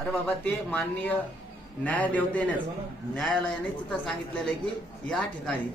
अरे बाबा ते माननीय न्यायदेवतेनेच न्यायालयाने तिथं सांगितलेलं आहे की या ठिकाणी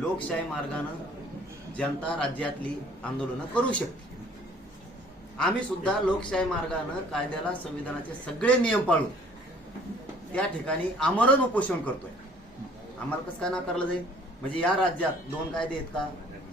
लोकशाही मार्गानं जनता राज्यातली आंदोलनं करू शकते. आम्ही सुद्धा लोकशाही मार्गानं कायद्याला संविधानाचे सगळे नियम पाळू त्या ठिकाणी आमरण उपोषण करतोय. आम्हाला कसं काय नाकारलं जाईल? म्हणजे या राज्यात दोन कायदे आहेत का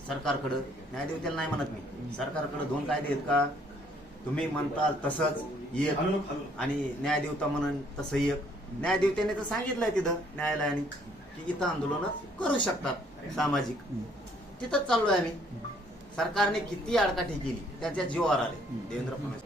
सरकारकडं? न्यायदेवतेला नाही म्हणत मी. सरकारकडं दोन कायदे आहेत का? तुम्ही म्हणताल तसंच एक आणि न्यायदेवता म्हणून तसं एक. न्यायदेवतेने तर सांगितलंय तिथं न्यायालयाने की इथं आंदोलन करू शकतात सामाजिक. तिथंच चाललोय आम्ही. सरकारने किती आडकाठी केली त्याच्या जीवावर आले. देवेंद्र फडणवीस.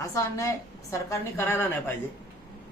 असा अन्याय सरकारने करायला नाही पाहिजे.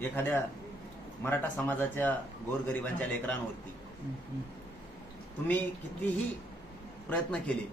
एखाद्या मराठा समाजाच्या गोरगरिबांच्या लेकरांवरती. तुम्ही कितीही प्रयत्न केले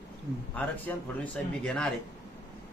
आरक्षण फडणवीस साहेब मी घेणार. आहे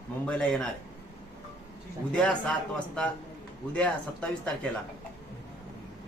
मुंबईला येणार आहे. उद्या सात वाजता उद्या सत्तावीस तारखेला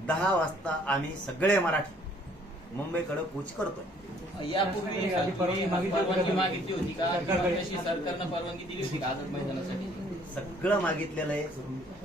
दहा वाजता आम्ही सगळे मराठी मुंबईकडे कूच करतोय. यापूर्वी परवानगी मागितली होती का? सरकारनं परवानगी दिली होती का आझाद मैदानासाठी? सगळं मागितलेलं आहे.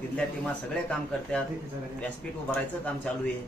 तिथल्या टीमा सगळे काम करतात. व्यासपीठ उभारायचं काम चालू आहे.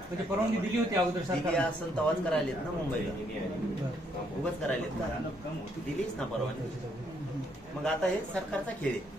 म्हणजे परवानगी दिली होती अगोदर असं तवाच करायलेत ना मुंबईला. उगाच करायलेत का? दिलीच ना परवानगी. मग आता हे सरकारचा खेळ आहे.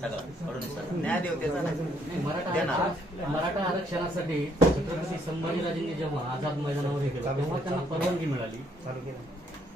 सगळा फडणवीस सरकार. न्यायदेवतेचा नाही. मराठा आरक्षणासाठी छत्रपती संभाजीराजेंनी जेव्हा आझाद मैदानावर हे केलं तेव्हा त्यांना परवानगी मिळाली.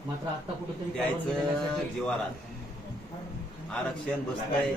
मात्र आता कुठेतरी द्यायचं जीवारात आरक्षण बसतंय.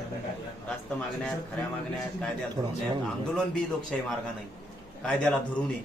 रास्त मागण्यात खऱ्या मागण्यात कायद्याला धरून. आंदोलन बी लोकशाही मार्गा नाही कायद्याला धरून आहे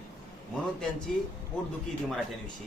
म्हणून त्यांची पोटदुखी येते मराठ्यांविषयी.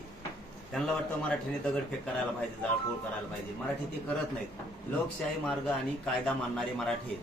त्यांना वाटतं मराठीने दगडफेक करायला पाहिजे जाळपोळ करायला पाहिजे. मराठी ते करत नाहीत. लोकशाही मार्ग आणि कायदा मानणारे मराठी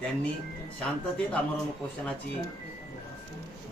त्यांनी शांततेत आमरण उपोषणाची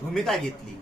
भूमिका घेतली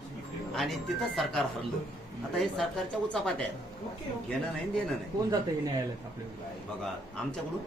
आणि तिथं सरकार हरलं. आता हे सरकारच्या उचापात्या आहेत. घेणं नाही देणं नाही. कोण जातं हे न्यायालयात आपल्या बघा आमच्याकडून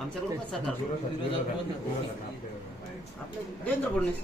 आमच्याकडून पण सरकार आपलं देवेंद्र फडणवीस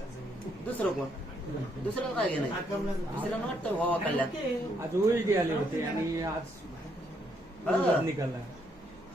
दुसरं कोण? दुसऱ्याला काय घेणं दुसऱ्याला वाटतं व्हावा कल्याण. आज ओएसडी आले होते आणि आज निकाल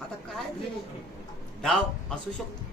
आता काय डाव असू शकतो.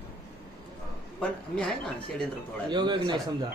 पण मी आहे ना षडयंत्र थोडा योग नाही समजा.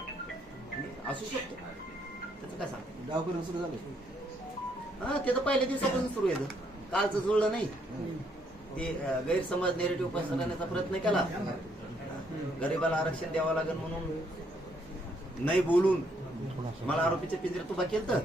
असू शकतो. त्याचं काय सांग डावकरण सुरू झालं. हा ते तर पहिल्या दिवसापासून सुरू येतं कालचं जुळलं नाही. ते गैरसमज नेरेटिव्ह पसरवण्याचा प्रयत्न केला. गरीबाला आरक्षण द्यावं लागेल म्हणून. नाही बोलून मला आरोपीच्या पिंजऱ्यात उभा केलं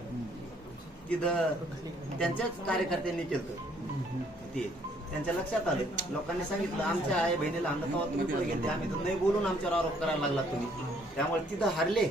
तिथं त्यांच्याच कार्यकर्त्यांनी केलं ते त्यांच्या लक्षात आलं. लोकांनी सांगितलं आमच्या आई बहिणीला आणलं तुम्ही पुढे गेले आम्ही तर नाही बोलून आमच्यावर आरोप करायला लागला तुम्ही. त्यामुळे तिथं हारले.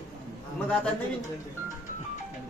मग आता नवीन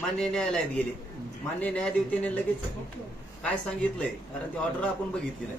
मान्य न्यायालयात गेले. मान्य न्यायाधीशाने लगेच काय सांगितलंय? कारण ती ऑर्डर आपण बघितली नाही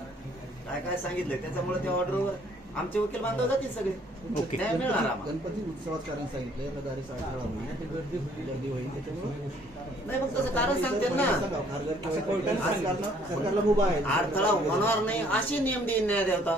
काय काय सांगितलंय? त्याच्यामुळे त्या ऑर्डरवर आमचे वकील बांधव जातील सगळे. न्याय मिळणार आम्हाला. गणपती उत्सवात कारण सांगितलंय रदारी साडे गर्दी गर्दी होईल त्याच्यामुळे. नाही मग तसं कारण सांगते ना. सरकारला मुभा आहे. अडथळा होणार नाही असे नियम देईन न्याय देवता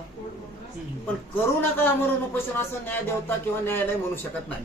पण करू नका म्हणून उपोषण असं न्याय देवता किंवा न्यायालय म्हणू शकत नाही.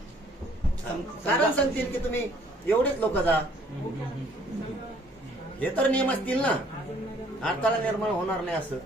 कारण सांगतील की तुम्ही एवढेच लोक जा. हे तर नियम असतील ना. अडथळा निर्माण होणार नाही असं.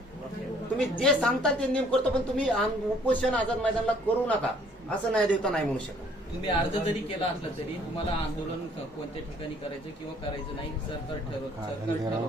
तुम्ही जे सांगता ते नियम करतो पण तुम्ही आम- उपोषण आझाद मैदानला करू नका. असं न्याय देवता नाही म्हणू शकत. तुम्ही अर्ज जरी केला असला तरी तुम्हाला आंदोलन क- कोणत्या ठिकाणी करायचं किंवा करायचं नाही सरकार ठरव सरकार ठरव.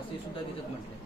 असे सुद्धा तिथं म्हटले.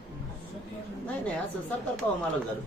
नाही नाही असं सरकार कवा मालक झालं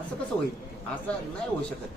असं कसं होईल? असं नाही होऊ शकत.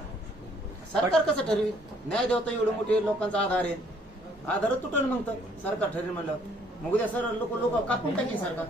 सरकार कसं ठरवी? न्याय देवता एवढे मोठे लोकांचा आधार आहे. आधार तुटल मग तर. सरकार ठरेल म्हणलं. मग उद्या सर लोक लोक कापून टाकेल सरकार.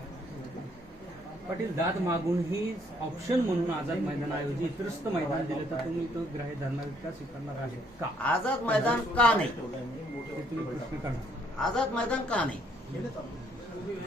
पाटील दाद मागूनही ऑप्शन म्हणून आझाद मैदानाऐवजी इतरस्त मैदान दिलं तर तुम्ही तो ग्राह्य धरणार का स्वीकारणार आहे का? आझाद मैदान का नाही? ते तुम्ही प्रश्न करणार आझाद मैदान का नाही?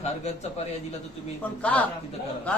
खारघरचा पर्याय दिला तर तुम्ही पण का? तिथं करा. का?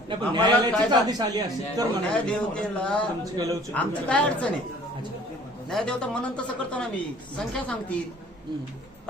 नाही पण आम्हाला न्यायालयाचीच कायदा- आदेश आली असेल तर म्हणा न्याय तुम्ही. देवतेला तुमची काही लवचिक- आमचं काय अडचण आहे? अच्छा. न्याय देवता म्हणून तसं करतो ना मी. संख्या सांगतील. हम्म.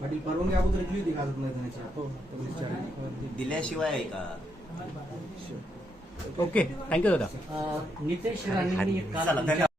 पाटील परवानगी अगोदर दिली होती आझाद मैदानाची स्टेशन दिल्याशिवाय आहे का? ओके थँक्यू दादा. नितेश तुमच्या